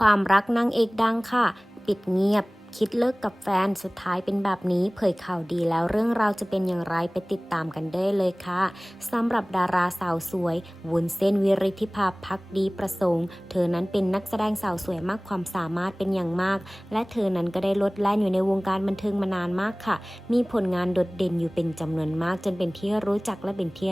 ความรักนางเอกดังค่ะ ปิดเงียบ คิดเลิกกับแฟนสุดท้ายเป็นแบบนี้เผยข่าวดีแล้วเรื่องราวจะเป็นอย่างไรไปติดตามกันได้เลยค่ะสำหรับดาราสาวสวย วุ้นเส้นวิริธิภาพักดีประสงค์ เธอนั้นเป็นนักแสดงสาวสวยมากความสามารถเป็นอย่างมาก และเธอนั้นก็ได้ลดแล่นอยู่ในวงการบันเทิงมานานมากค่ะ มีผลงานโดดเด่นอยู่เป็นจำนวนมาก จนเป็นที่รู้จักและเป็นที่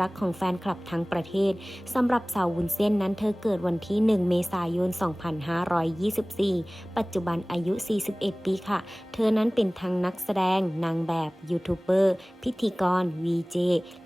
รักของแฟนคลับทั้งประเทศสำหรับสาววุ้นเส้นนั้น เธอเกิดวันที่ 1 เมษายน 2524 ปัจจุบันอายุ 41 ปีค่ะ เธอนั้นเป็นทั้งนักแสดง นางแบบยูทูบเบอร์พิธีกร VJ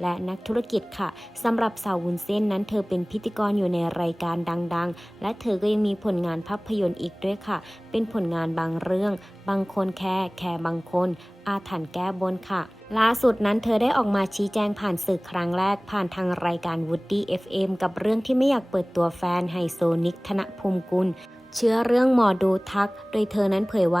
และนักธุรกิจค่ะสำหรับสาววุ้นเส้นนั้นเธอเป็นพิธีกรอยู่ในรายการดังๆ และเธอก็ยังมีผลงานภาพยนตร์อีกด้วยค่ะ เป็นผลงานบางเรื่อง บางคนแค่แค่บางคน อาถรรพ์แก้บนค่ะล่าสุดนั้นเธอได้ออกมาชี้แจงผ่านสื่อครั้งแรกผ่านทางรายการ Woody FM กับเรื่องที่ไม่อยากเปิดตัวแฟนไฮโซนิกธนภูมิกุล เชื่อเรื่องหมอดูทัก โดยเธอนั้นเผยว่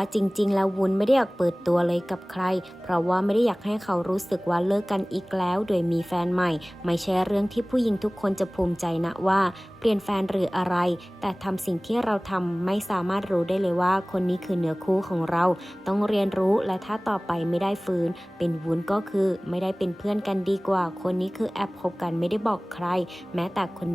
าจริง ๆ แล้ววุ้นไม่ได้อยากเปิดตัวเลยกับใคร เพราะว่าไม่ได้อยากให้เขารู้สึกว่าเลิกกันอีกแล้ว โดยมีแฟนใหม่ ไม่ใช่เรื่องที่ผู้หญิงทุกคนจะภูมิใจนะว่า เปลี่ยนแฟนหรืออะไร แต่ทำสิ่งที่เราทำไม่สามารถรู้ได้เลยว่า คนนี้คือเนื้อคู่ของเรา ต้องเรียนรู้และถ้าต่อไปไม่ได้ฟื้น เป็นวุ้นก็คือ ไม่ได้เป็นเพื่อนกันดีกว่า คนนี้คือแอบคบกันไม่ได้บอกใคร แม้แต่คน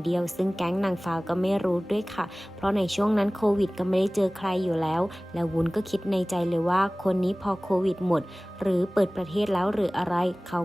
เดียว ซึ่งแก๊งนางฟ้าก็ไม่รู้ด้วยค่ะ เพราะในช่วงนั้นโควิดก็ไม่ได้เจอใครอยู่แล้ว และวุ้นก็คิดในใจเลยว่าคนนี้พอโควิดหมด หรือเปิดประเทศแล้วหรืออะไรเขา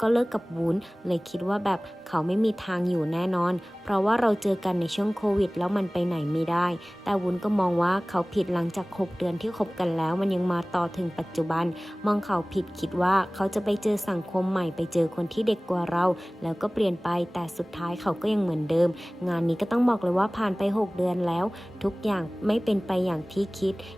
ก็เลิกกับวุ้นเลยคิดว่าแบบเขาไม่มีทางอยู่แน่นอน เพราะว่าเราเจอกันในช่วงโควิด แล้วมันไปไหนไม่ได้ แต่วุ้นก็มองว่าเขาผิดหลังจาก 6 เดือนที่คบกันแล้ว มันยังมาต่อถึงปัจจุบัน มองเขาผิดคิดว่าเขาจะไปเจอสังคมใหม่ไปเจอคนที่เด็กกว่าเรา แล้วก็เปลี่ยนไปแต่สุดท้ายเขาก็ยังเหมือนเดิม งานนี้ก็ต้องบอกเลยว่าผ่านไป 6 เดือนแล้ว ทุกอย่างไม่เป็นไปอย่างที่คิด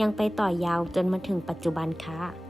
ยังไปต่อยาวจนมาถึงปัจจุบันค่ะ